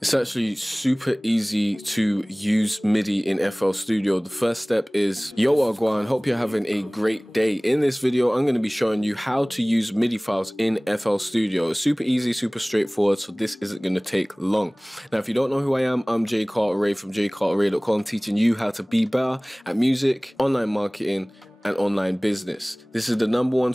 It's actually super easy to use MIDI in FL Studio. The first step is, yo Aguan, hope you're having a great day. In this video, I'm gonna be showing you how to use MIDI files in FL Studio. It's super easy, super straightforward, so this isn't gonna take long. Now, if you don't know who I am, I'm Jay ray from jaycartere.com, teaching you how to be better at music, online marketing, and online business. This is the number one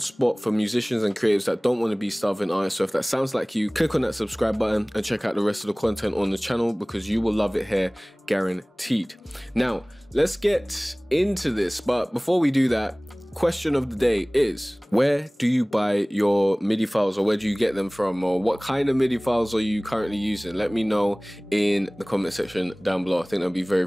spot for musicians and creatives that don't want to be starving artists. So if that sounds like you, click on that subscribe button and check out the rest of the content on the channel because you will love it here, guaranteed. Now, let's get into this. But before we do that, question of the day is where do you buy your MIDI files or where do you get them from or what kind of MIDI files are you currently using? Let me know in the comment section down below. I think that'll be very,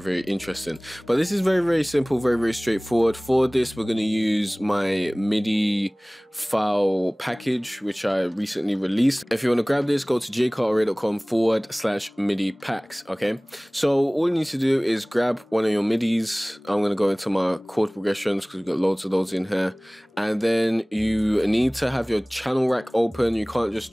very interesting. But this is very, very simple, very, very straightforward. For this, we're going to use my MIDI file package, which I recently released. If you want to grab this, go to jaycartere.com forward slash MIDI packs. Okay. So all you need to do is grab one of your MIDIs. I'm going to go into my chord progressions because we've got loads of those in here. And then you need to have your channel rack open. You can't just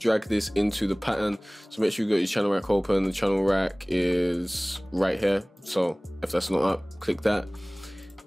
drag this into the pattern. So make sure you got your channel rack open. The channel rack is right here. So if that's not up click that.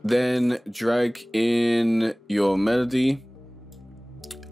Then drag in your melody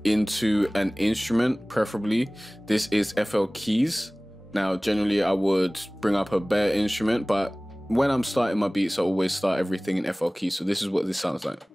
into an instrument preferably. This is FL keys. Now generally I would bring up a bare instrument but when I'm starting my beats I always start everything in FL keys. So this is what this sounds like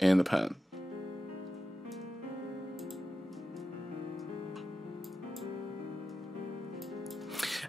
and the pen.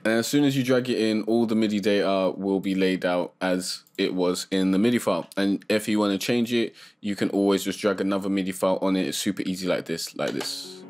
And as soon as you drag it in, all the MIDI data will be laid out as it was in the MIDI file. And if you want to change it, you can always just drag another MIDI file on it. It's super easy like this, like this.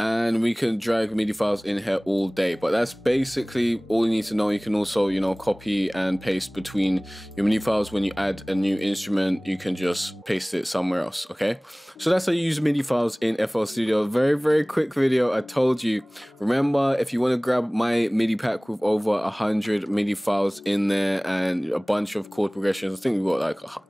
And we can drag MIDI files in here all day. But that's basically all you need to know. You can also, you know, copy and paste between your MIDI files. When you add a new instrument, you can just paste it somewhere else, okay? So that's how you use MIDI files in FL Studio. Very, very quick video, I told you. Remember, if you want to grab my MIDI pack with over 100 MIDI files in there and a bunch of chord progressions, I think we've got like,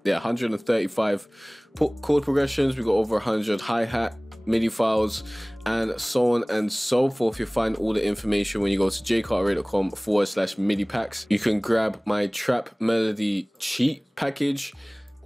yeah, 135 chord progressions. We've got over 100 hi-hat MIDI files, and so on and so forth. You'll find all the information when you go to jaycartere.com forward slash MIDI packs. You can grab my trap melody cheat package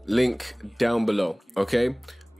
link down below, okay?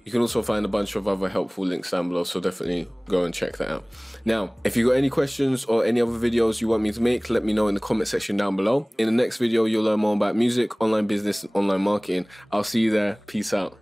You can also find a bunch of other helpful links down below, so definitely go and check that out. Now, if you got any questions or any other videos you want me to make, let me know in the comment section down below. In the next video, you'll learn more about music, online business, and online marketing. I'll see you there. Peace out.